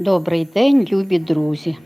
Добрий день, любі друзі.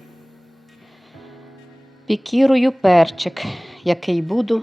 Пікірую перчик, який буду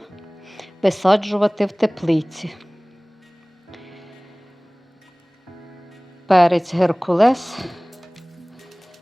висаджувати в теплиці. Перець Геркулес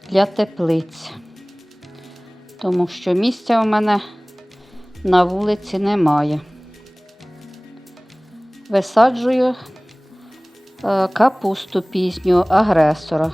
для теплиць, тому що місця в мене на вулиці немає. Висаджую е, капусту пізню агресора.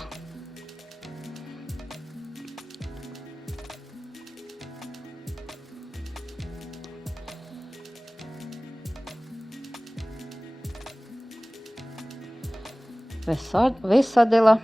Висадила,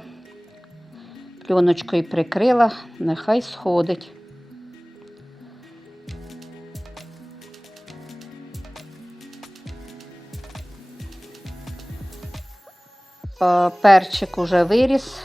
пленочкою прикрила, нехай сходить. Е, Перчик уже виріс,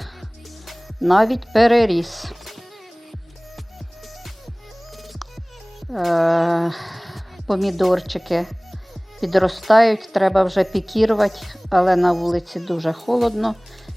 навіть переріс. Е, Помідорчики підростають, треба вже пікірувати, але на вулиці дуже холодно,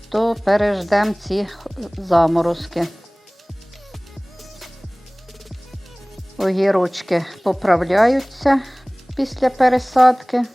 то переждемо ці заморозки. Огірочки поправляються після пересадки.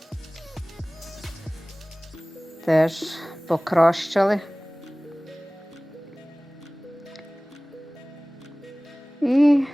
Теж покращили. І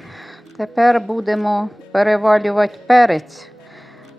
тепер будемо перевалювати перець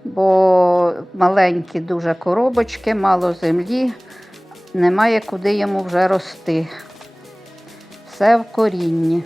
бо маленькі дуже коробочки, мало землі, немає куди йому вже рости. Все в корінні.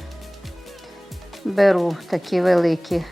Беру такі великі,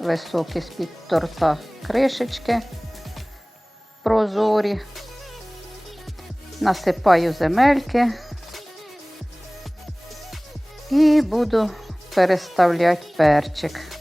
високі з-під торта кришечки прозорі, насипаю земельки і буду переставляти перчик.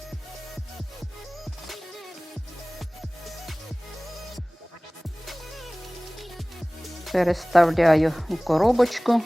Переставляю у коробочку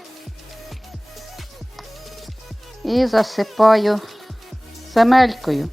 і засипаю земелькою.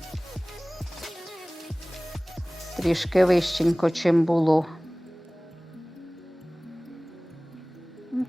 Трішки вищенько, чим було.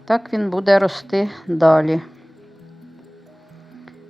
Так він буде рости далі.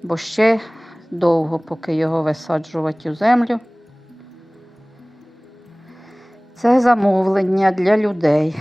Бо ще довго, поки його висаджувати у землю. Це замовлення для людей.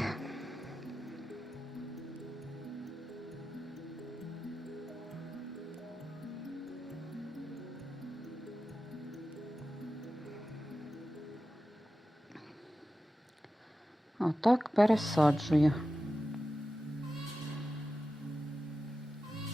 Отак пересаджую.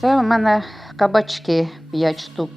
Це в мене кабачки 5 штук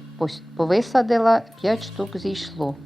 повисадила, 5 штук зійшло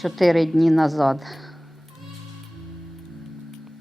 4 дні назад.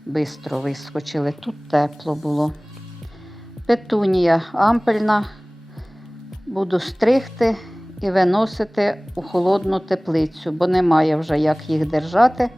Бистро вискочили, тут тепло було. Петунія ампельна. Буду стригти і виносити у холодну теплицю, бо немає вже як їх держати.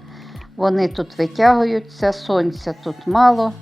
Вони тут витягуються, сонця тут мало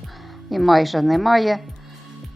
і майже немає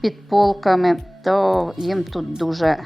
під полками, то їм тут дуже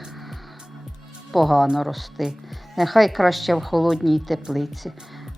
погано рости. Нехай краще в холодній теплиці.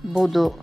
Буду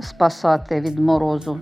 спасати від морозу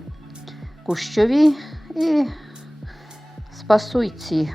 кущові і спасу й ці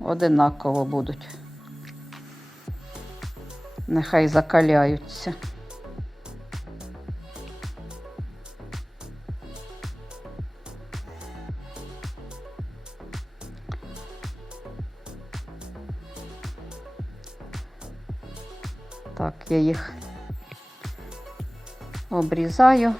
одинаково будуть. Нехай закаляються. Так, я їх обрізаю,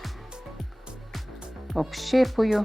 общипую.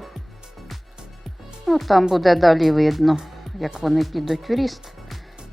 Ну, там буде далі видно, як вони підуть в ріст,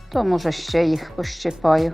то може ще їх пощипаю.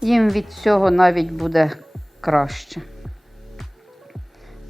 Їм від цього навіть буде краще.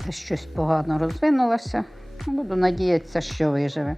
Це щось погано розвинулося. Буду надіятися, що виживе.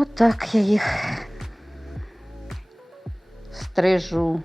Отак я їх стрижу.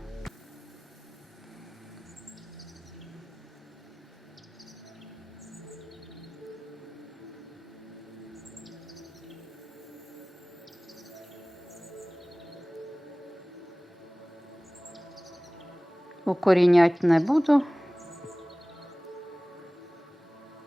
Укорінять не буду.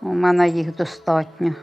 У мене їх достатньо.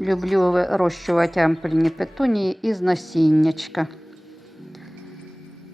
Люблю вирощувати ампельні петунії із насіннячка.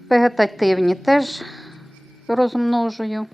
Вегетативні теж розмножую.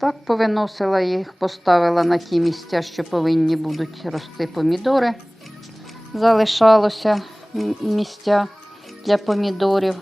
Так, повиносила їх, поставила на ті місця, що повинні будуть рости помідори. Залишалося місця для помідорів.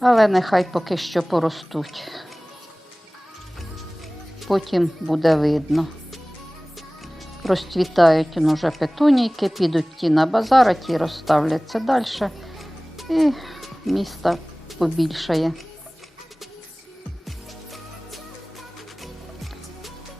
Але нехай поки що поростуть. Потім буде видно. Розцвітають ну, вже петунійки, підуть ті на базар, а ті розставляться далі. І місто побільшає.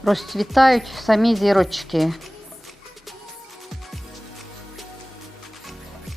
Розцвітають самі зірочки.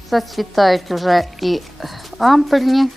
Зацвітають уже і ампельні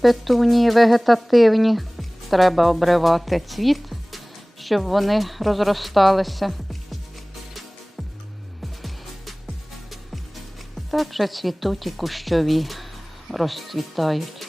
петунії вегетативні. Треба обривати цвіт, щоб вони розросталися. Так же цвітуть і кущові розцвітають.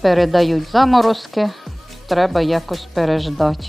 Передають заморозки, треба якось переждати.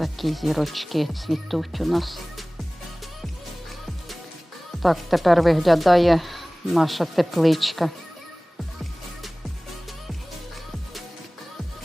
Такі зірочки цвітуть у нас. Так тепер виглядає наша тепличка.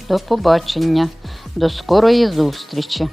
До побачення, до скорої зустрічі.